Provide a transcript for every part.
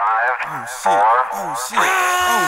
Five, oh shit. Oh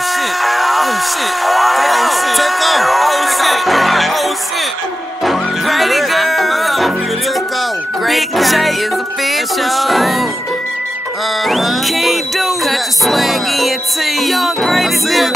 shit. Oh shit. Oh shit. Take off. Take off. Oh shit. Oh shit. Grady Gurl. Take off. Great J is official. Uh-huh. King Dude. Cut your swaggy and your. Young Grady Gurl.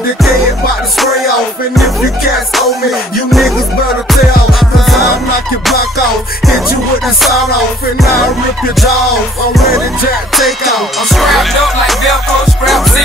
off, the can about to spray off. And if you cats on me, you niggas better tell. Cause I'll knock your block off, hit you with the sawed off, and I'll rip your jaw off. I'm ready, Jack, take off. I'm strapped up like Velcro straps.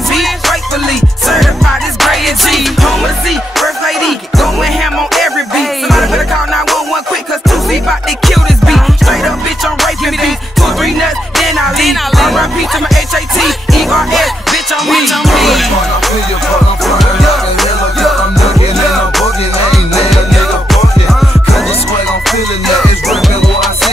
and B, rightfully certified as gray and G. Home of the sea, first lady, going ham on every beat. Somebody better call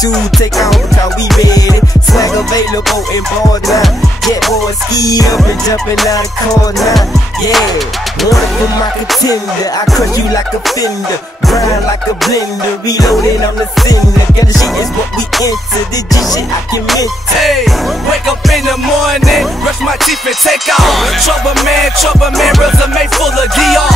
to take on, now we ready. Swag available in bar now. Get boys skied up and jumping out of car now. Yeah, run for my contender. I crush you like a fender, grind like a blender. Reloading on the cinder. Get the shit is what we into. The G shit I can miss. Hey, wake up in the morning, brush my teeth and take off. Trouble man, trouble man, resume full of gear.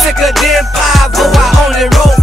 Sicker than Pavo, I own roll.